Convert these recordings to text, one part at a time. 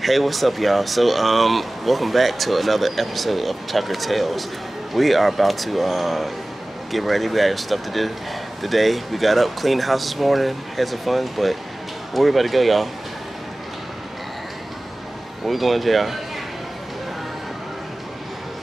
Hey, what's up, y'all? So, um, welcome back to another episode of Tucker Tales. We are about to uh, get ready. We got stuff to do today. We got up, cleaned the house this morning, had some fun, but where we about to go, y'all? Where we going, JR?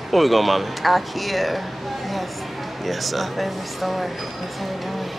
Where we going, mommy? IKEA. Yes. Yes, sir. My favorite store. That's how we're going.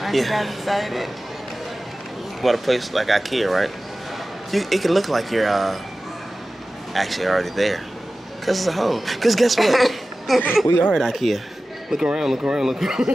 Aren't you guys excited? You want a place like IKEA, right? You, it can look like you're uh, actually already there. Because it's a home. Because guess what? we are at IKEA. Look around, look around, look around.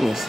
yes.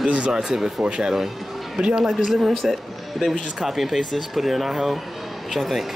This is our typical foreshadowing. But y'all like this living room set? You think we should just copy and paste this, put it in our home? What y'all think?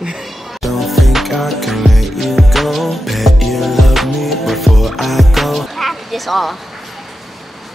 Don't think I can let you go. Bet you love me before I go. half this off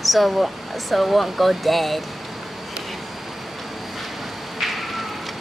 so it won't- so it won't go dead.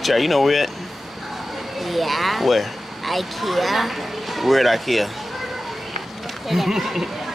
Jerry, you know where at? Yeah. Where? IKEA. We're at IKEA.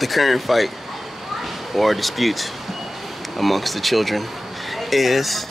The current fight or dispute amongst the children is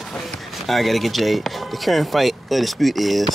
I gotta get Jade. The current fight or dispute is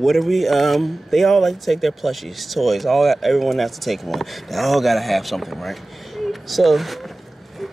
what are we um they all like to take their plushies, toys, all everyone has to take one. They all gotta have something, right? So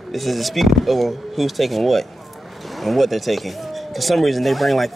this is a dispute over who's taking what and what they're taking. For some reason they bring like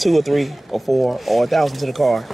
two or three or four or a thousand to the car.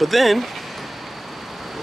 But then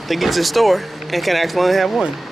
they get to the store and can actually only have one.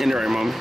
In the right, mommy.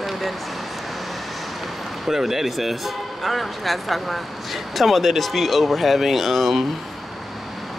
Whatever that is. Whatever daddy says. I don't know what you guys are talking about. Talking about their dispute over having um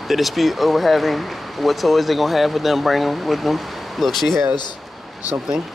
the dispute over having what toys they're gonna have with them, bring them with them. Look, she has something.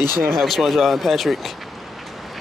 Each of them have SpongeBob and Patrick.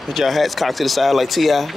With y'all hats cocked to the side like T.I.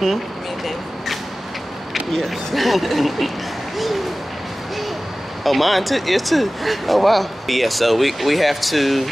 Me and Yes. oh, mine too. Yes, too. Oh, wow. Yeah, so we, we have to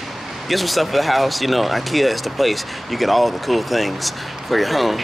get some stuff for the house. You know, IKEA is the place you get all the cool things for your home.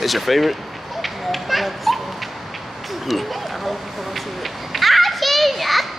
Is your favorite? Yeah,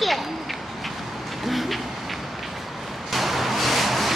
it.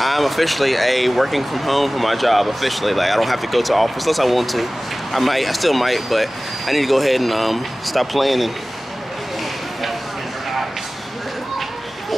I'm officially a working from home for my job. Officially, like I don't have to go to office unless I want to. I might, I still might, but I need to go ahead and um, stop playing and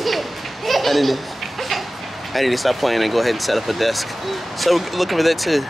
I need to, I need to stop playing and go ahead and set up a desk. So we're looking for that too.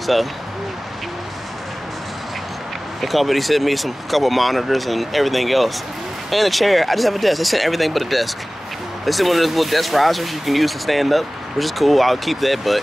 So the company sent me some couple monitors and everything else, and a chair. I just have a desk. They sent everything but a desk. They sent one of those little desk risers you can use to stand up, which is cool. I'll keep that, but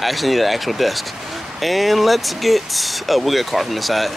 I actually need an actual desk. And let's get, oh, we'll get a car from inside.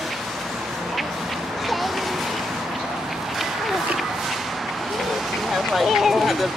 You have like, you have the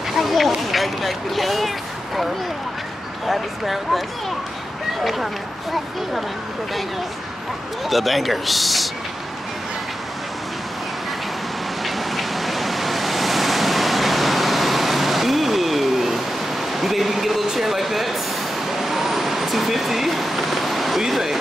back to back videos. So, I just bear with us. They're coming. They're coming. They're bangers. The bangers. Ooh. You think we can get a little chair like that? 250? What do you think?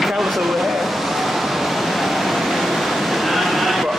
The count's over there.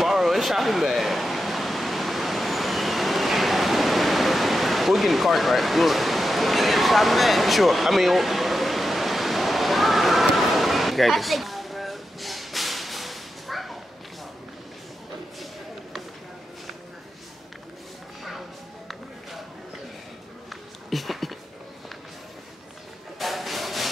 Borrow a shopping bag. We'll get in the cart, right? We'll, sure. I mean, we'll, okay, this.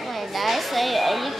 Oh, I say you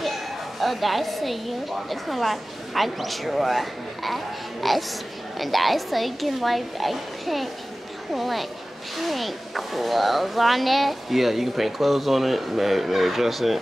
oh, I say you, it's of like I draw. As and I say you can like I paint, like paint clothes on it. Yeah, you can paint clothes on it, maybe, maybe dress it.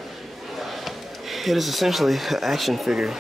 It is essentially an action figure.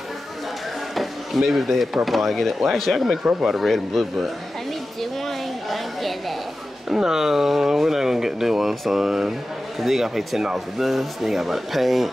Maybe if they had purple, I get it. Well, actually, I can make purple out of red and blue, but Let me do one and get it. no, we're not gonna get do one, son. Cause then you gotta pay ten dollars for this. Then you gotta buy the paint.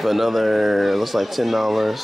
for another looks like ten dollars,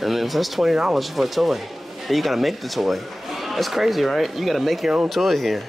and then that's twenty dollars for a toy. Then you gotta make the toy. That's crazy, right? You gotta make your own toy here.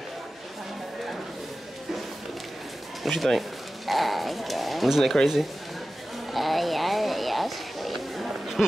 What you think? Uh, yeah. Isn't that crazy? Uh, yeah, yeah, it's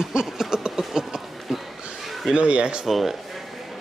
crazy. You know he asked for it.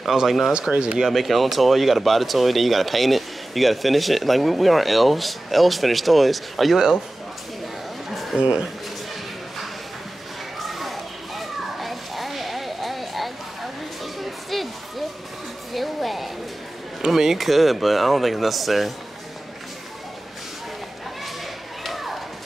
I was like, no, that's crazy. You gotta make your own toy. You gotta buy the toy. Then you gotta paint it. You gotta finish it. Like we, we aren't elves. Elves finish toys. Are you an elf? Mm. I mean, you could, but I don't think it's necessary.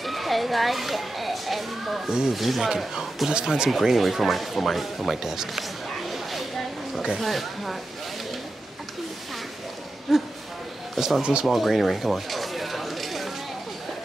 Because I get it and. Ooh, maybe I can. Well, let's find some greenery for my for my for my desk. Okay. Let's find some small greenery. Come on.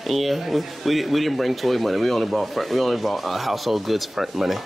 Yeah, we, we, we didn't bring toy money. We only brought we only brought uh, household goods fr- money.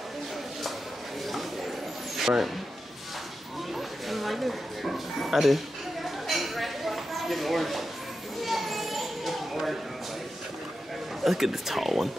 Look at the tall one.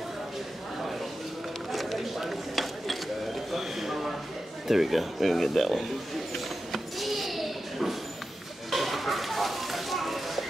There we go. We're gonna get that one.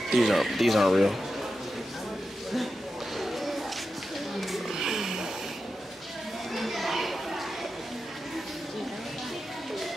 These aren't these aren't real.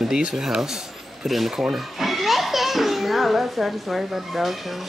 These are the house. Put it in the corner. No, I love to. I just worry about the dog coming.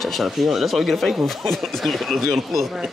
Try, trying to pee on it. That's why we get a fake one. It's gonna be on the floor. Right.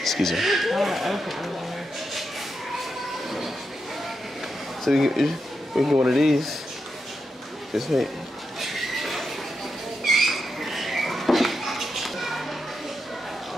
Excuse me. I want to open it. So we can, we can get one of these. Just wait.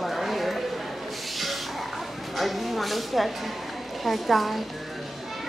Like right here. Are you want those cacti? Cacti.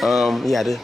Um, yeah, I do.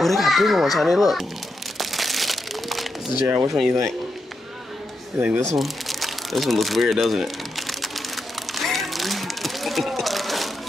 Oh, they got bigger ones, honey. Look. Jared, which one you think? You think this one? This one looks weird, doesn't it?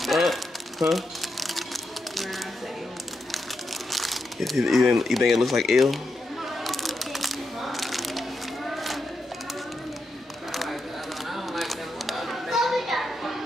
uh, huh? You, you, you think, it looks like ill?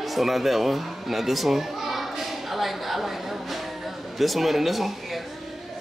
So not that one, not this one. I like I like that one better than that one. This one better than this one? Yes.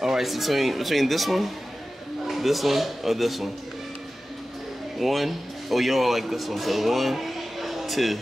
All right, so between between this one, this one, or this one. One. Oh, you don't like this one. So one, two,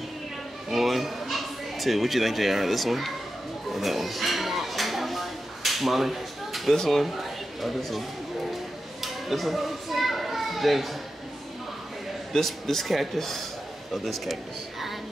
one, two. What you think, Jr? This one or that one? Molly, this one or this one? This one? James. This this cactus or this cactus? Um,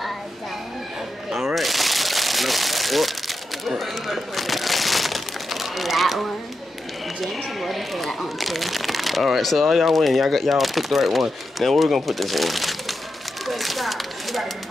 uh, All right. No, That one. James voted for that one too. All right. So all y'all win. Y'all got y'all picked the right one. Now we're gonna put this in? Wait, stop. You gotta go.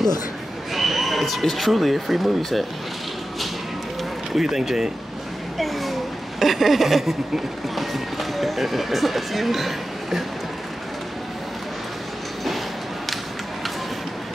Look, it's, it's truly a free movie set. What do you think, Jade?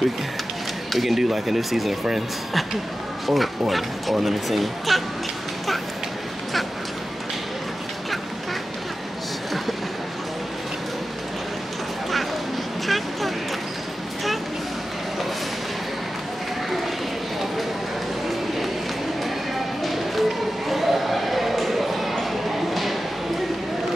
we, we can do like a new season of Friends. Or, or, or let me sing.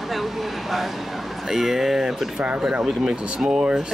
I think we can get five. Yeah, put the fire right out. We can make some s'mores.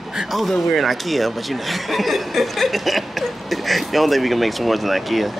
Although we're in IKEA, but you know. you don't think we can make s'mores in IKEA?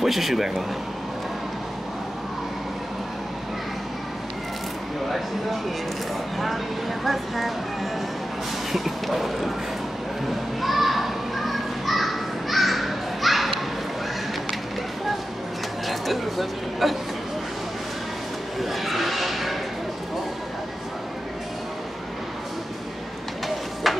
Put your shoe back on. How many of us have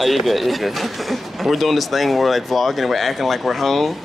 Oh, you're good. You're good. we're doing this thing where we're like vlogging and we're acting like we're home.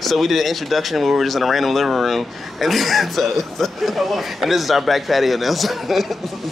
So we did an introduction where we were just in a random living room, and then, so, so- and this is our back patio now.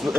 So,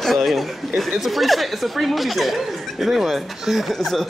so you know, it's, it's a free set. It's a free movie set. Think. So,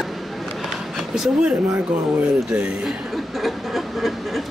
So what am I going to wear today?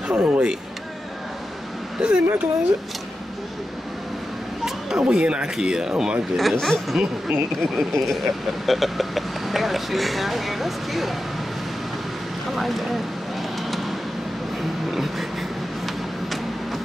Hold on, wait. This ain't my closet. Oh, we in IKEA. Oh my goodness. They got a shoes down here. That's cute. I like that.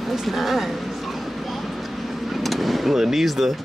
That's nice. Look, these the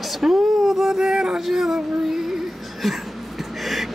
smoother than a gentle breeze.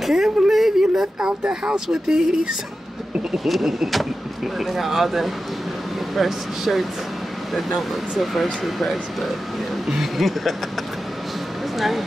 Can't believe you left out the house with these. Look, they got all the the fresh shirts that don't look so freshly pressed, but yeah. It's nice.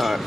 All right.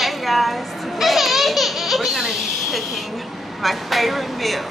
Hey guys, today we're gonna be cooking my favorite meal.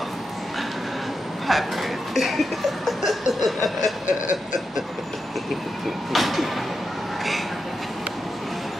Peppers.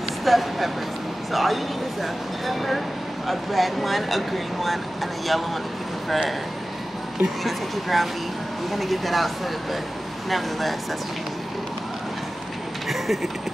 Stuffed peppers. So all you need is a pepper, a red one, a green one, and a yellow one if you prefer. You're gonna take your ground beef. We're gonna get that out soon, but nevertheless, that's what you need.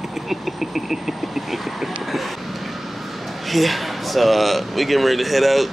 Yeah. So uh, we getting ready to head out.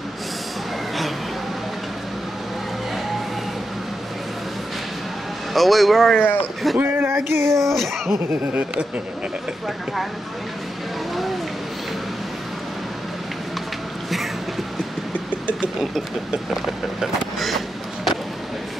Oh wait, we're already out. We're in IKEA.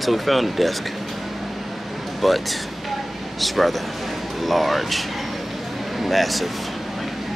So we found a desk, but it's rather large, massive,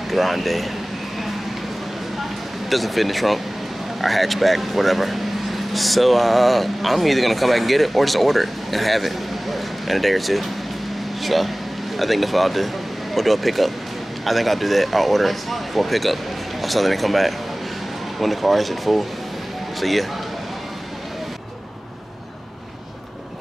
grande. Doesn't fit in the trunk, our hatchback, whatever. So uh, I'm either gonna come back and get it or just order it and have it in a day or two. So I think that's what I'll do. Or do a pickup. I think I'll do that. I'll order it for a pickup or something and come back when the car isn't full. So yeah.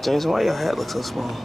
James, why your hat looks so small?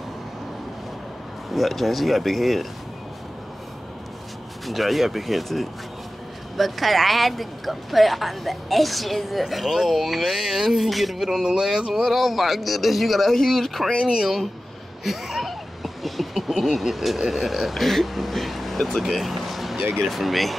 Got James, you got a big head. Jai, you got a big head too. Because I had to put it on the edges. Oh man, you get a bit on the last one. Oh my goodness, you got a huge cranium. it's okay. Y'all get it from me.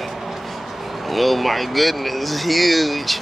Oh my goodness, huge.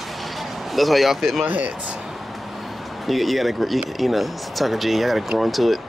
That's why y'all fit my hats. You, you gotta, you, you know, it's a Tucker G. Y'all gotta grow into it.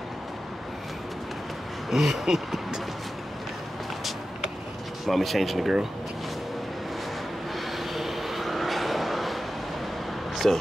Mommy changing the girl. So,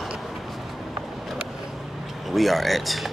we are at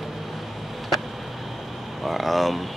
our, um,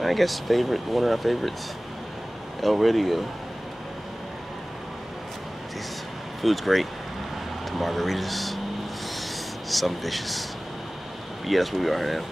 I guess favorite, one of our favorites, El Radio. This food's great. The margaritas, some vicious. But yeah, that's where we are now.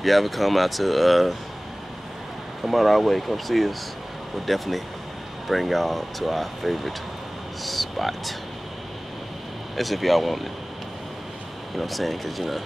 If you ever come out to, uh, come out our way, come see us, we'll definitely bring y'all to our favorite spot. That's if y'all want it. You know what I'm saying? Because, you know,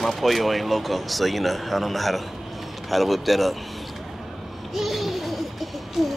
my pollo ain't loco, so, you know, I don't know how to how to whip that up.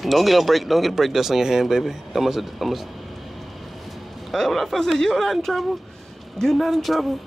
Don't get no break. Don't get a break dust on your hand, baby. I must. I must. Hey, when I said you're not in trouble, you're not in trouble.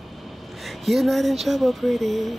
You're not in trouble, pretty.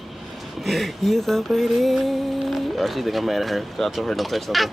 You're so pretty. Oh, she think I'm mad at her. 'cause I told her don't touch something.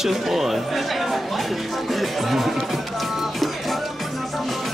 What you eating on the chips for?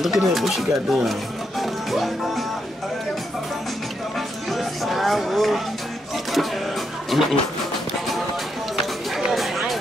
Look at that. What she got doing?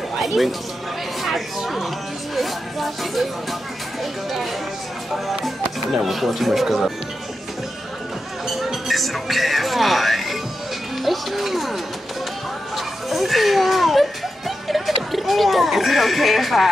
Why do Bring, you wash this like no, we're going too much because I. Is it okay if that? It's not. It's Is it okay if I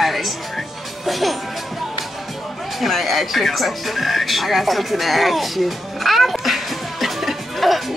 can I ask you a question? I got something to ask you.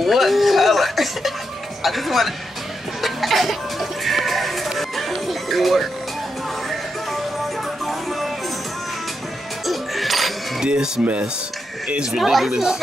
what color? I just want to. This mess is it's ridiculous.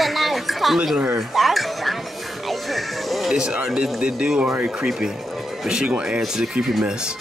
Look at her. That's fine. I think This uh, the, the dude already creepy, but she gonna add to the creepy mess.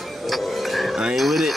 I ain't with it.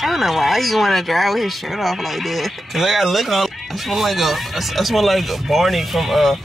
I don't know why you want to drive with his shirt off like that. Cause I got look on. I smell like a. I smell like a Barney from uh,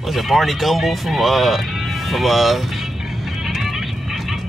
what's it? Barney Gumble from uh, from uh,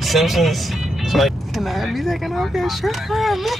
Simpsons. It's like Can I be taking off his shirt from me?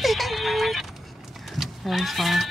That's fine.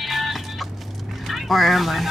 Or am I?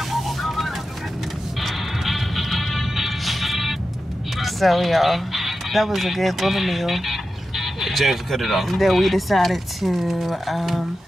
So y'all, that was a good little meal James cut it off. that we decided to, um,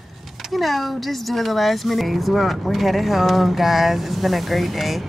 you know, just do it the last minute. We're, we're headed home, guys. It's been a great day.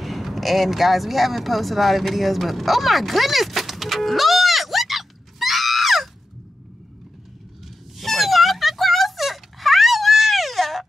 And guys, we haven't posted a lot of videos, but oh my goodness, Lord, what the? Ah! He walked across the highway.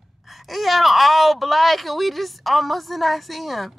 He had on all black, and we just almost did not see him.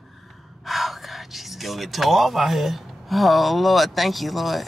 Oh God, Jesus. Go get tore off out here. Oh Lord, thank you, Lord.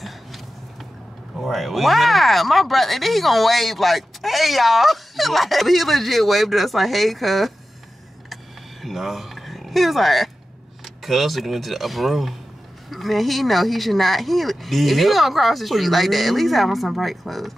All right. Why? My brother, and then he gonna wave like, "Hey y'all," like he legit waved at us like, "Hey, cuz." No. He was like, Cuz we went to the upper room. "Man, he know he should not. He if you gonna cross the street like that, at least have on some bright clothes."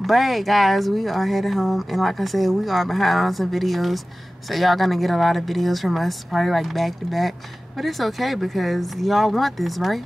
But guys, we are headed home, and like I said, we are behind on some videos, so y'all gonna get a lot of videos from us, probably like back to back. But it's okay because y'all want this, right?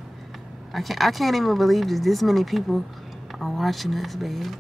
I can't. I can't even believe that this many people are watching us, babe.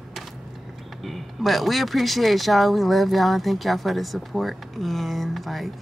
But we appreciate y'all. We love y'all, and thank y'all for the support. And like,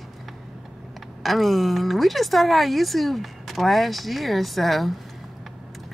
I mean, we just started our YouTube last year, so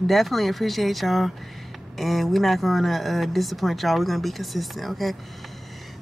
definitely appreciate y'all. And we're not gonna uh, disappoint y'all. We're gonna be consistent, okay?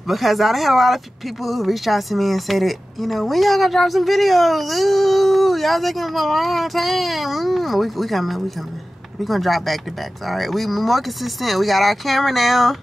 Because I had a lot of people who reached out to me and said that, you know, when y'all gonna drop some videos? Ooh, y'all taking a long time. Mm, we, we coming, we coming. We gonna drop back to backs. All right, we more consistent. We got our camera now.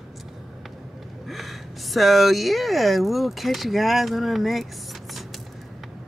So yeah, we'll catch you guys on our next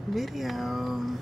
video.